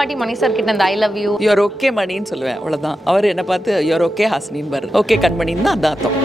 வாட்டி மணி சார் கிட்ட இந்த I love you your okay மணின்னு சொல்லுவேன். அவ்வளோதான் அவர் என்ன பார்த்து யுவர் ஓகே ஹாஸ்னின்னு பாரு. ஓகே கண்மணின்னு தான் அதான் அர்த்தம்.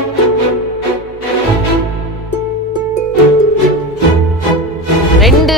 ரெண்டு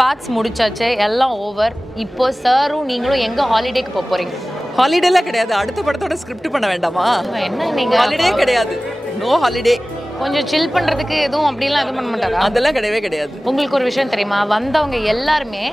பார்ட்ஸ் முடிச்சாச்சு. எல்லாம் ஓவர் இப்போ சாரும் நீங்களும் எங்க ஹாலிடேக்கு போக போறீங்க? ஹாலிடேலாம் கிடையாது. அடுத்த படத்தோட ஸ்கிரிப்ட் பண்ண வேண்டாமா? என்ன நீங்க? ஹாலிடே கிடையாது. நோ ஹாலிடே கொஞ்சம் சில் பண்றதுக்கு எதுவும் அப்படிலாம் எதுவும் பண்ண மாட்டாரா? அதெல்லாம் கிடையவே கிடையாது. உங்களுக்கு ஒரு விஷயம் தெரியுமா? வந்தவங்க எல்லாருமே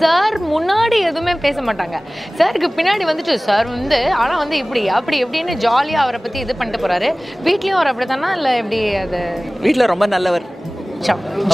சார் முன்னாடி எதுவுமே பேச மாட்டாங்க. சாருக்கு பின்னாடி வந்துட்டு சார் வந்து ஆனா வந்து இப்படி அப்படி எப்படின்னு ஜாலியா அவரை பத்தி இது பண்ணிட்டு போறாரு. வீட்லயும் அவர் அப்படித்தானா? இல்ல எப்படி அது? வீட்டில் ரொம்ப நல்லவர்.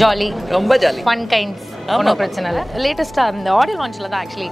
ஜாலி ரொம்ப ஜாலி ஃபன் கைண்ட்ஸ் ஒன்றும் பிரச்சனை இல்லை. லேட்டஸ்ட்டாக அந்த ஆடியோ லான்ச்சில் தான் ஆக்சுவலி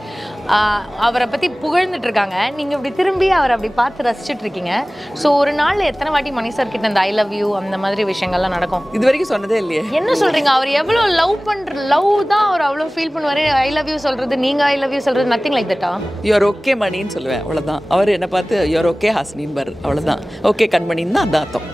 அவரை பற்றி புகழ்ந்துட்டு இருக்காங்க நீங்கள் இப்படி திரும்பி அவரை அப்படி பார்த்து ரசிச்சுட்டு இருக்கீங்க ஸோ ஒரு நாளில் எத்தனை வாட்டி மணி சார் கிட்ட இந்த ஐ லவ் யூ அந்த மாதிரி விஷயங்கள்லாம் நடக்கும்? இது வரைக்கும் சொன்னதே இல்லையே. என்ன சொல்றீங்க? அவர் எவ்வளோ லவ் பண்ற லவ் தான் அவர் அவ்வளோ ஃபீல் பண்ணுவாரு. ஐ லவ் யூ சொல்றது நீங்க ஐ லவ் யூ சொல்றது நத்திங் லைக் தட்டா யுவர் ஓகே மணின்னு சொல்லுவேன் அவ்வளோதான் அவர் என்ன பார்த்து யுவர் ஓகே ஹாஸ்னின்னு பாரு அவ்வளோதான் ஓகே கண்மணின்னு தான் அதான் அர்த்தம்.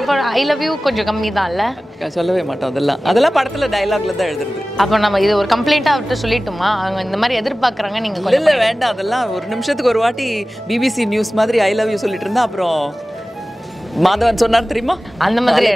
அப்போ ஐ லவ் யூ கொஞ்சம் கம்மி தான் இல்லை? சொல்லவே மாட்டோம் அதெல்லாம். அதெல்லாம் படத்தில் டயலாக்ல தான் எழுதுறது. அப்போ நம்ம இது ஒரு கம்ப்ளைண்ட்டாக அவர்கிட்ட சொல்லிட்டுமா? அவங்க இந்த மாதிரி எதிர்பார்க்குறாங்க நீங்கள் இல்ல வேண்டாம். அதெல்லாம் ஒரு நிமிஷத்துக்கு ஒரு வாட்டி பிபிசி நியூஸ் மாதிரி ஐ லவ் யூ சொல்லிட்டு இருந்தா அப்புறம் மாதவன் சொன்னார் தெரியுமா? அந்த மாதிரி.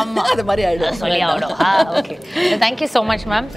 ஆமா. அது மாதிரி ஆயிடும். சொல்லி ஆகணும். Okay thank you so much ma'am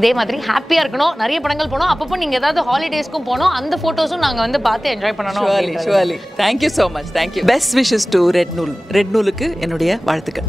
இதே மாதிரி ஹாப்பியாக இருக்கணும். நிறைய படங்கள் போனோம். அப்பப்போ நீங்கள் ஏதாவது ஹாலிடேஸ்க்கும் போனோம் அந்த ஃபோட்டோஸும் நாங்கள் வந்து பார்த்து என்ஜாய் பண்ணணும் surely surely thank you so much thank you best wishes to red Nool red நூலுக்கு என்னுடைய வாழ்த்துக்கள்.